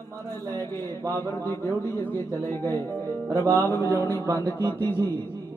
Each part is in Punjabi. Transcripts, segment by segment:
ਮਹਾਰਾਜ ਲੈ ਗਏ ਬਾਬਰ ਦੀ ਡਿਊਟੀ ਅੱਗੇ ਚਲੇ ਗਏ। ਰਬਾਬ ਵਜਾਉਣੀ ਬੰਦ ਕੀਤੀ ਸੀ।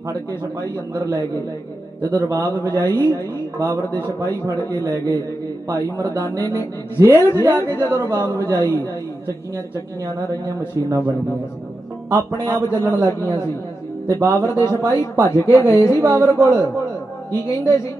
ਫੜ ਕੇ ਸਿਪਾਹੀ ਅੰਦਰ ਲੈ ਗਏ। ਜਦੋਂ ਰਬਾਬ ਵਜਾਈ, ਬਾਬਰ ਦੇ ਸਿਪਾਹੀ ਫੜ ਕੇ ਲੈ ਗਏ। ਭਾਈ ਮਰਦਾਨੇ ਨੇ ਜੇਲ੍ਹ 'ਚ ਜਾ ਕੇ ਜਦੋਂ ਰਬਾਬ ਵਜਾਈ, ਚੱਕੀਆਂ ਚੱਕੀਆਂ ਨਾ ਰਹੀਆਂ, ਮਸ਼ੀਨਾਂ ਬਣ ਗਈਆਂ ਆਪਣੇ ਆਪ ਚੱਲਣ ਲੱਗੀਆਂ ਸੀ। ਤੇ ਬਾਬਰ ਦੇ ਸਿਪਾਹੀ ਭੱਜ ਕੇ ਗਏ ਸੀ ਬਾਬਰ ਕੋਲ। ਕੀ ਕਹਿੰਦੇ ਸੀ?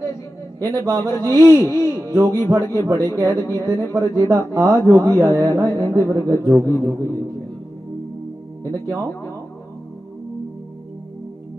ਇਹਨੇ ਬਾਬਰ ਜੀ, ਜੋਗੀ ਫੜ ਕੇ ਬੜੇ ਕੈਦ ਕੀਤੇ ਨੇ, ਪਰ ਜਿਹੜਾ ਆ ਜੋਗੀ ਆਇਆ ਹੈ ਨਾ, ਇਹਦੇ ਵਰਗਾ ਜੋਗੀ ਨਹੀਂ ਕੋਈ ਇਹਨੇ ਕਿਉਂ?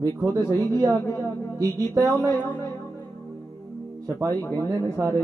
ਵੇਖੋ ਤੇ ਸਹੀ ਜੀ ਆ ਕੇ, ਕੀ ਕੀਤਾ ਉਹਨੇ? ਸਿਪਾਹੀ ਕਹਿੰਦੇ ਨੇ ਸਾਰੇ।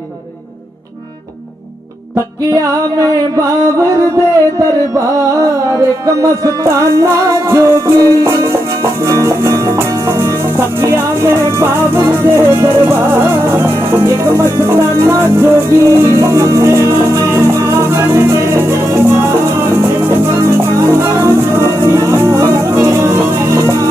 ਤੱਕਿਆ ਮੈਂ ਬਾਬਰ ਦੇ ਦਰਬਾਰ, ਇੱਕ ਮਸਤਾਨਾ ਜੋਗੀ। ਤੱਕਿਆ ਮੈਂ ਬਾਬਰ ਦੇ ਦਰਬਾਰ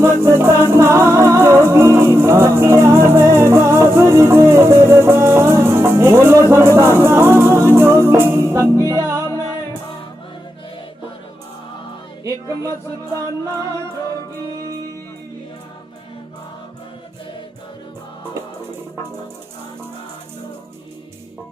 ਮਸਤਾਨਾ ਜੋਗੀ ਤੱਕਿਆ ਮੈਂ ਇੱਕ ਮਸਤਾਨਾ ਜੋਗੀ।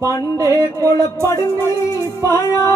ਪਾਂਡੇ ਕੋਲ ਪੜਨੀ ਪਾਇਆ,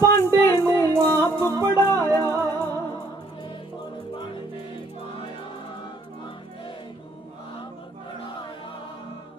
ਪਾਂਡੇ ਨੂੰ ਆਪ ਪੜਾਇਆ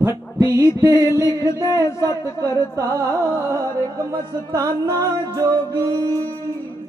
ਫੱਟੀ ਤੇ ਲਿਖਦੇ ਸਤ ਕਰਤਾਰ ਇੱਕ ਮਸਤਾਨਾ ਜੋਗੀ।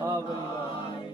ਆ ਬਈ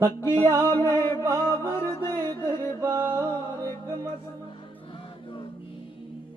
ਤੱਕਿਆ ਮੈਂ ਬਾਬਰ ਦੇ ਦਰਬਾਰ ਇੱਕ ਮਸਤਾਨਾ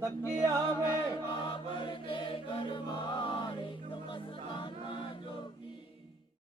ਤੱਕਿਆ ਮੈਂ ਬਾਬਰ ਦੇ ਦਰਬਾਰ